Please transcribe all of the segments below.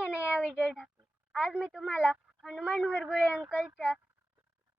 मी विजय ठाकरे. आज मी तुम्हाला हनुमान हरगुळे अंकलच्या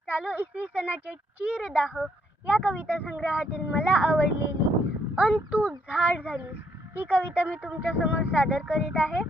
चालू इसवी सणाचे चीरदाह या कविता संग्रहातील मला आवडलेली अन तू झाड झालीस ही कविता मी तुमच्यासमोर सादर करीत आहे.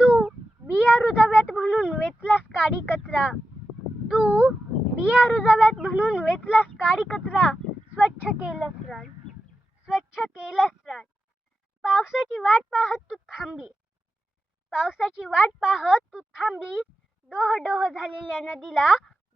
तू बिया रुजाव्यात म्हणून वेचलास काडी कचरा. तू बिया रुजाव्यात म्हणून वेचला पावसाची वाट पाहत तू थांबली. पावसाची वाट पाहत तू थांबली डोह डोह झालेल्या नदीला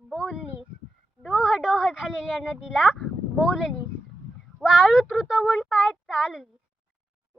बोललीस. डोह डोह झालेल्या नदीला बोललीस. वाळू त्रुतवून पाय चाललीस.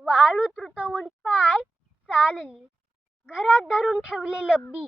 वाळू त्रुतवून पाय चालली घरात धरून ठेवलेलं बी.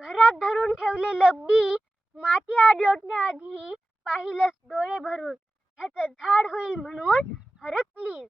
घरात धरून ठेवलेलं बी माती आड लोटण्याआधी पाहिलंस डोळे भरून. ह्याचं झाड होईल म्हणून हरकलीस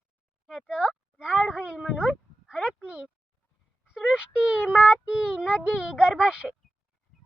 ह्याचं झाड होईल म्हणून हरकलीस सृष्टी माती नदी गर्भाशय.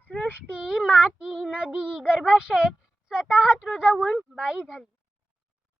सृष्टी माती नदी गर्भाशय. स्वतः रुजवून बाई झाली.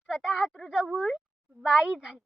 स्वतः रुजवून बाई झाली.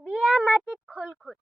बिया मातीत खोल खोल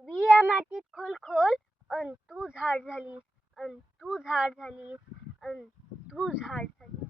बिया मातीत खोल खोल अन तू झाड झालीस. अन तू झाड झालीस. अन तू झाड झालीस.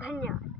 धन्यवाद.